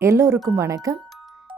எல்லோருக்கும் வணக்கம்.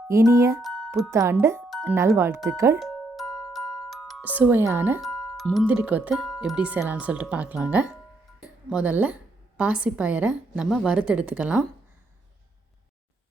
இனிய புத்தாண்டு நல்வாழ்த்துக்கள். சுவையான முந்திரி கொத்து எப்படி செய்யலாம்னு சொல்லிட்டு பார்க்கலாங்க. முதல்ல பாசிப்பயிரை நம்ம வறுத்தெடுத்துக்கலாம்.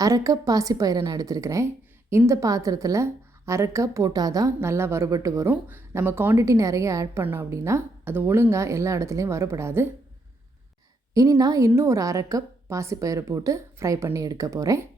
அரைக்கப் கப் பாசிப்பயிரை நான் எடுத்துருக்கிறேன். இந்த பாத்திரத்தில் அரைக்கப் போட்டால் தான் நல்லா வறுபட்டு வரும். நம்ம குவான்டிட்டி நிறைய ஆட் பண்ணோம் அப்படின்னா அது ஒழுங்காக எல்லா இடத்துலையும் வரப்படாது இனி நான் இன்னும் ஒரு அரை கப் போட்டு ஃப்ரை பண்ணி எடுக்க போகிறேன்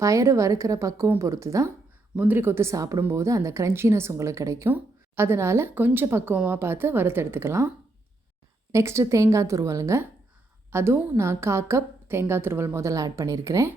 பயறு வறுக்கிற பக்குவம் பொறுத்து தான் முந்திரி கொத்து சாப்பிடும்போது அந்த க்ரன்ச்சினஸ் உங்களுக்கு கிடைக்கும். அதனால் கொஞ்சம் பக்குவமாக பார்த்து வறுத்து எடுத்துக்கலாம். நெக்ஸ்ட்டு தேங்காய் துருவலுங்க. அதுவும் நான் கா கப் தேங்காய் துருவல் முதல்ல ஆட் பண்ணியிருக்கிறேன்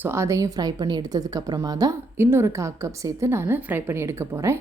ஸோ அதையும் ஃப்ரை பண்ணி எடுத்ததுக்கப்புறமா தான் இன்னொரு கா கப் சேர்த்து நான் ஃப்ரை பண்ணி எடுக்க போகிறேன்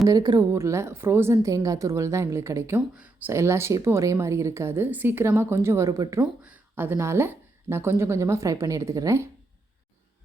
அங்கே இருக்கிற ஊரில் ஃப்ரோசன் தேங்காய் துருவல் தான் எங்களுக்கு கிடைக்கும். ஸோ எல்லா ஷேப்பும் ஒரே மாதிரி இருக்காது. சீக்கிரமாக கொஞ்சம் வறுபட்டுரும். அதனால் நான் கொஞ்சம் கொஞ்சமாக ஃப்ரை பண்ணி எடுத்துக்கிறேன்.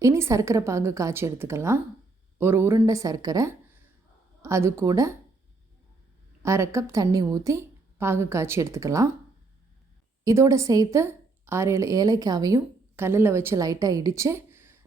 இனி சர்க்கரை பாகு காய்ச்சி எடுத்துக்கலாம். ஒரு உருண்டை சர்க்கரை அது கூட அரை கப் தண்ணி ஊற்றி பாகு காய்ச்சி எடுத்துக்கலாம். இதோடு சேர்த்து ஆறு ஏழு ஏலைக்காவையும் கல்லில் வச்சு லைட்டாக இடித்து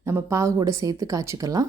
நம்ம பாகோட சேர்த்து காய்ச்சிக்கலாம்.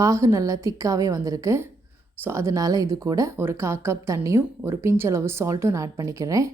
பாகு நல்லா திக்காகவே வந்திருக்கு. ஸோ அதனால் இது கூட ஒரு கா கப் தண்ணியும் ஒரு பிஞ்சளவு சால்ட்டும் நான் ஆட் பண்ணிக்கிறேன்.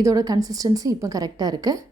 இதோட கன்சிஸ்டன்சி இப்போ கரெக்டாக இருக்குது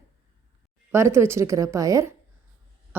வறுத்து வச்சுருக்கிற பயர்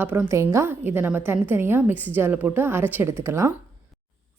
அப்புறம் தேங்காய் இதை நம்ம தனித்தனியாக மிக்ஸி ஜாரில் போட்டு அரைச்சி எடுத்துக்கலாம்.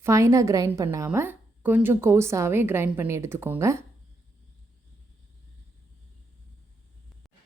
ஃபைனாக கிரைண்ட் பண்ணாமல் கொஞ்சம் கோஸாகவே கிரைண்ட் பண்ணி எடுத்துக்கோங்க.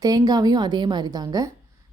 தேங்காவையும் அதே மாதிரி தாங்க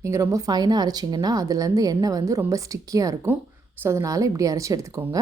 நீங்கள் ரொம்ப ஃபைனாக அரைச்சிங்கன்னா அதுலேருந்து எண்ணெய் வந்து ரொம்ப ஸ்டிக்கியாக இருக்கும். ஸோ அதனால் இப்படி அரைச்சி எடுத்துக்கோங்க.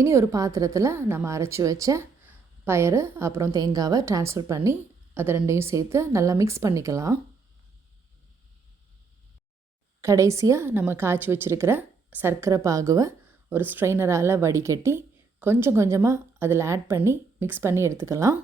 இனி ஒரு பாத்திரத்தில் நம்ம அரைச்சி வச்ச பயறு அப்புறம் தேங்காவை டிரான்ஸ்ஃபர் பண்ணி அதை ரெண்டையும் சேர்த்து நல்லா மிக்ஸ் பண்ணிக்கலாம். கடைசியாக நம்ம காய்ச்சி வச்சுருக்கிற சர்க்கரை பாகுவை ஒரு ஸ்ட்ரெயினரால் வடிகட்டி கொஞ்சம் கொஞ்சமாக அதில் ஆட் பண்ணி மிக்ஸ் பண்ணி எடுத்துக்கலாம்.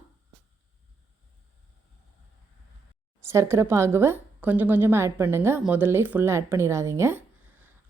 சர்க்கரை பாகுவை கொஞ்சம் கொஞ்சமாக ஆட் பண்ணுங்கள் முதல்ல ஃபுல்லாக ஆட் பண்ணிடாதீங்க.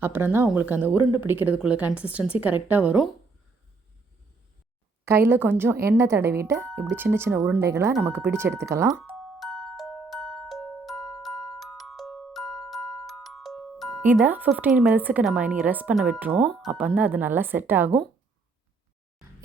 அப்புறம் தான் உங்களுக்கு அந்த உருண்டு பிடிக்கிறதுக்குள்ள கன்சிஸ்டன்சி கரெக்டாக வரும். கையில் கொஞ்சம் எண்ணெய் தடவிட்டு இப்படி சின்ன சின்ன உருண்டைகளாக நமக்கு பிடிச்சு எடுத்துக்கலாம். இதை ஃபிஃப்டீன் மினிட்ஸுக்கு நம்ம இனி ரெஸ்ட் பண்ண விட்டுருவோம். அப்போ வந்து அது நல்லா செட் ஆகும்.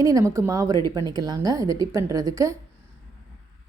இனி நமக்கு மாவு ரெடி பண்ணிக்கலாங்க. இதை டிப் பண்ணுறதுக்கு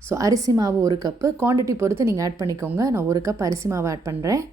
ஸோ அரிசி மாவு ஒரு கப்பு குவான்டிட்டி பொறுத்து நீங்கள் ஆட் பண்ணிக்கோங்க. நான் ஒரு கப் அரிசி மாவு ஆட் பண்ணுறேன்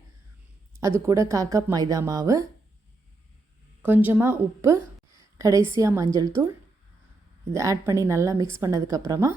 அது கூட கா கப் மைதா மாவு. கொஞ்சமாக உப்பு கடைசியாக மஞ்சள் தூள் இதை ஆட் பண்ணி நல்லா மிக்ஸ் பண்ணதுக்கப்புறமா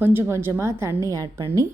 கொஞ்சம் கொஞ்சமாக தண்ணி ஆட் பண்ணி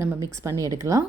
நம்ம மிக்ஸ் பண்ணி எடுக்கலாம்.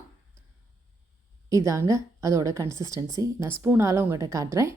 இதாங்க அதோட கன்சிஸ்டன்சி நான் ஸ்பூனால் உங்கள்கிட்ட காட்டுறேன்.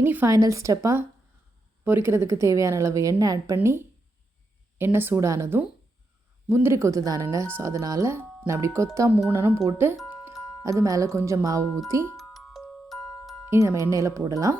இனி ஃபைனல் ஸ்டெப்பாக பொரிக்கிறதுக்கு தேவையான அளவு எண்ணெய் ஆட் பண்ணி எண்ணெய் சூடானதும் முந்திரி கொத்து தானுங்க. ஸோ அதனால் நான் அப்படி கொத்தாக மூணனும் போட்டு அது மேலே கொஞ்சம் மாவு ஊற்றி இனி நம்ம எண்ணெயில் போடலாம்.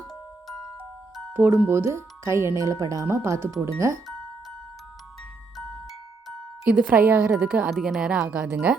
போடும்போது கை எண்ணெயில் படாமல் பார்த்து போடுங்க. இது ஃப்ரை ஆகிறதுக்கு அதிக நேரம் ஆகாதுங்க.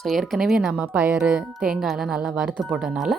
ஸோ ஏற்கனவே நம்ம பயறு தேங்காயெல்லாம் நல்லா வறுத்து போட்டனால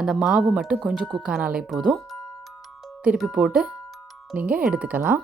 அந்த மாவு மட்டும் கொஞ்சம் குக்கானாலே போதும். திருப்பி போட்டு நீங்கள் எடுத்துக்கலாம்.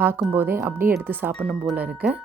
பார்க்கும்போதே அப்படியே எடுத்து சாப்பிடணும் போல் இருக்குது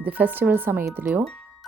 இது ஃபெஸ்டிவல் சமயத்துலேயோ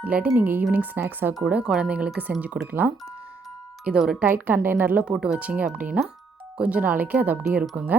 இல்லாட்டி நீங்கள் ஈவினிங் ஸ்நாக்ஸாக கூட குழந்தைங்களுக்கு செஞ்சு கொடுக்கலாம். இதை ஒரு டைட் கண்டெய்னரில் போட்டு வச்சிங்க அப்படின்னா கொஞ்ச நாளைக்கு அது அப்படியே இருக்குங்க.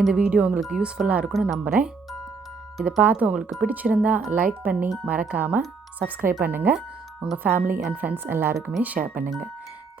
இந்த வீடியோ உங்களுக்கு யூஸ்ஃபுல்லாக இருக்கும்னு நம்புகிறேன் இதை பார்த்து உங்களுக்கு பிடிச்சிருந்தா லைக் பண்ணி மறக்காமல் சப்ஸ்கிரைப் பண்ணுங்கள் உங்கள் ஃபேமிலி அண்ட் ஃப்ரெண்ட்ஸ் எல்லாருக்குமே ஷேர் பண்ணுங்கள்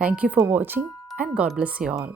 தேங்க்யூ ஃபார் வாட்சிங் and God bless you all